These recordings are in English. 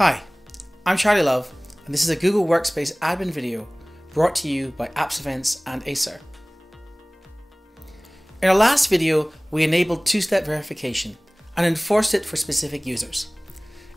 Hi, I'm Charlie Love, and this is a Google Workspace admin video brought to you by Apps Events and Acer. In our last video, we enabled two-step verification and enforced it for specific users.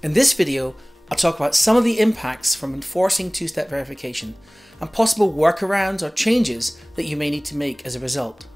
In this video, I'll talk about some of the impacts from enforcing two-step verification and possible workarounds or changes that you may need to make as a result.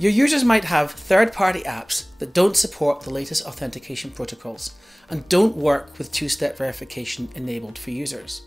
Your users might have third-party apps that don't support the latest authentication protocols and don't work with two-step verification enabled for users.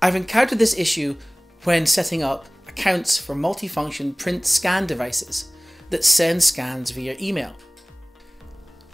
I've encountered this issue when setting up accounts for multifunction print scan devices that send scans via email.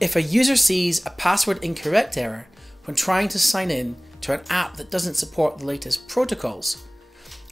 If a user sees a password incorrect error when trying to sign in to an app that doesn't support the latest protocols,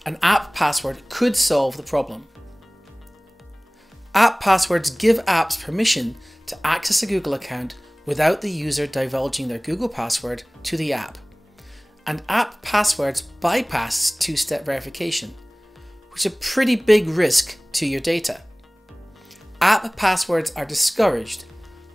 an app password could solve the problem. App passwords give apps permission to access a Google account without the user divulging their Google password to the app. And app passwords bypass two step verification, which is a pretty big risk to your data. App passwords are discouraged.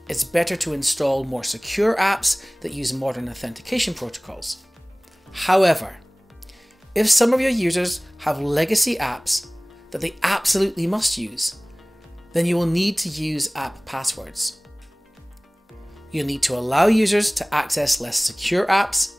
It's better to install more secure apps that use modern authentication protocols. However, if some of your users have legacy apps that they absolutely must use, then you will need to use app passwords. You'll need to allow users to access less secure apps,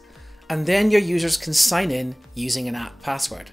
and then your users can sign in using an app password.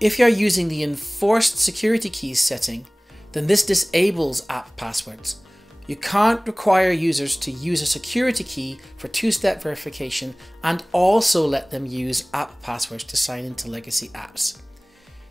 If you're using the enforced security keys setting, then this disables app passwords. You can't require users to use a security key for two-step verification and also let them use app passwords to sign into legacy apps.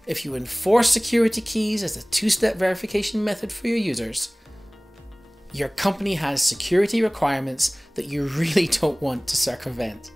If you enforce security keys as a two-step verification method for your users, your company has security requirements that you really don't want to circumvent.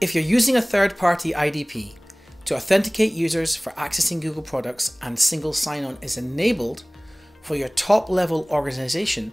If you're using a third-party IDP to authenticate users for accessing Google products and single sign-on is enabled for your top-level organization,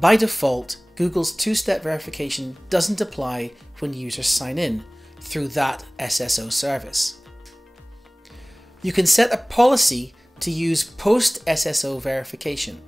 by default, Google's two-step verification doesn't apply when users sign in through that SSO service you can set a policy to use post SSO verification,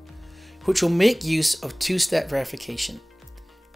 which will make use of two-step verification.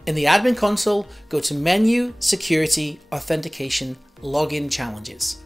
In the admin console, go to Menu, Security, Authentication, Login Challenges.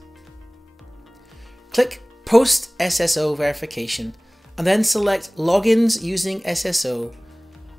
Click Post SSO Verification and then select Logins using SSO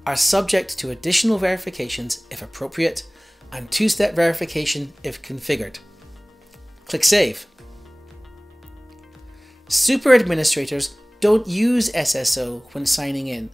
are subject to additional verifications if appropriate and two-step verification if configured. Click Save. Super administrators don't use SSO when signing in.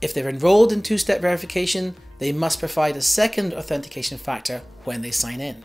If they're enrolled in two-step verification, they must provide a second authentication factor when they sign in.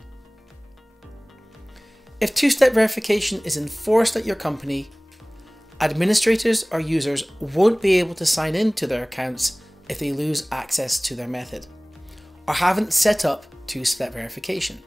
If two-step verification is enforced at your company, administrators or users won't be able to sign in to their accounts if they lose access to their method or haven't set up two-step verification.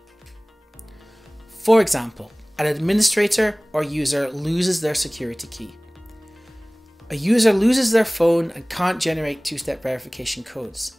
For example, an administrator or user loses their security key. A user loses their phone and can't generate two-step verification codes.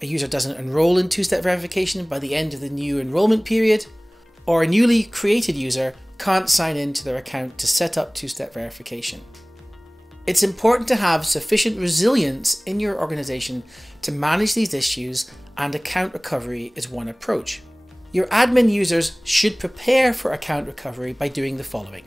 A user doesn't enroll in two-step verification by the end of the new enrollment period, or a newly created user can't sign in to their account to set up two-step verification. It's important to have sufficient resilience in your organization to manage these issues and account recovery is one approach. Your admin users should prepare for account recovery by doing the following.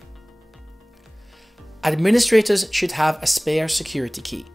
Administrators should have a spare security key.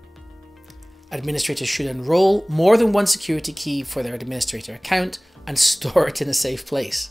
Administrators should enroll more than one security key for their administrator account and store it in a safe place.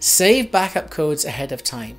Save backup codes ahead of time.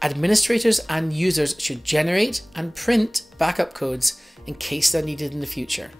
Administrators and users should generate and print backup codes in case they're needed in the future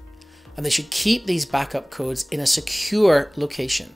and they should keep these backup codes in a secure location.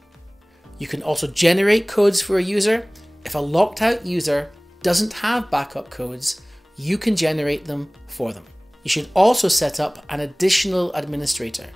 You can also generate codes for a user. If a locked out user doesn't have backup codes, you can generate them for them. You should also set up an additional administrator.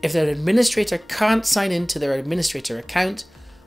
If their administrator can't sign into their administrator account,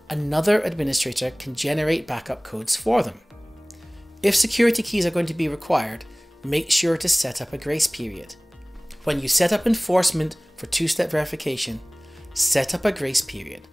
another administrator can generate backup codes for them. If security keys are going to be required, make sure to set up a grace period. When you set up enforcement for two-step verification, set up a grace period.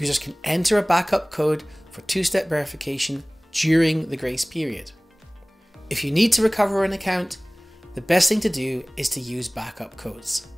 Users can enter a backup code for two-step verification during the grace period. If you need to recover an account, the best thing to do is to use backup codes.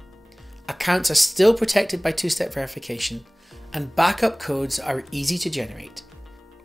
Accounts are still protected by two-step verification and backup codes are easy to generate.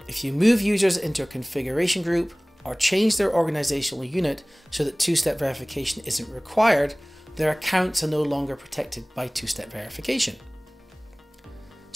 If you move users into a configuration group or change their organizational unit so that two-step verification isn't required, their accounts are no longer protected by two-step verification.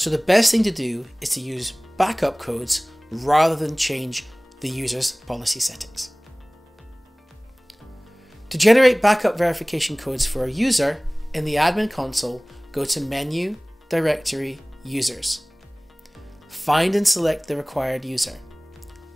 So the best thing to do is to use backup codes rather than change the user's policy settings. To generate backup verification codes for a user, in the admin console, go to Menu, Directory, Users. Find and select the required user.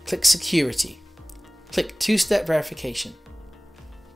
Click Security. Click Two-Step Verification.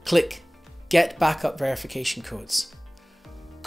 Click Get Backup Verification Codes.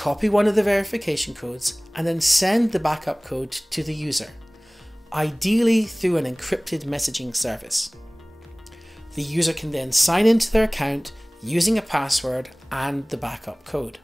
Copy one of the verification codes and then send the backup code to the user, ideally through an encrypted messaging service. The user can then sign into their account using a password and the backup code.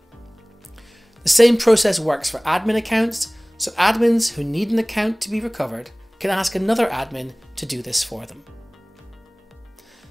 The same process works for admin accounts, so admins who need an account to be recovered can ask another admin to do this for them.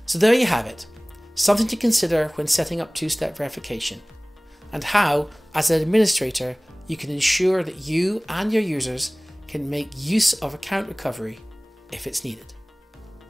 So there you have it, something to consider when setting up two-step verification, and how, as an administrator, you can ensure that you and your users can make use of account recovery if it's needed.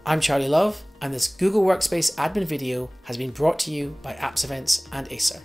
I'm Charlie Love, and this Google Workspace admin video has been brought to you by Apps Events and Acer.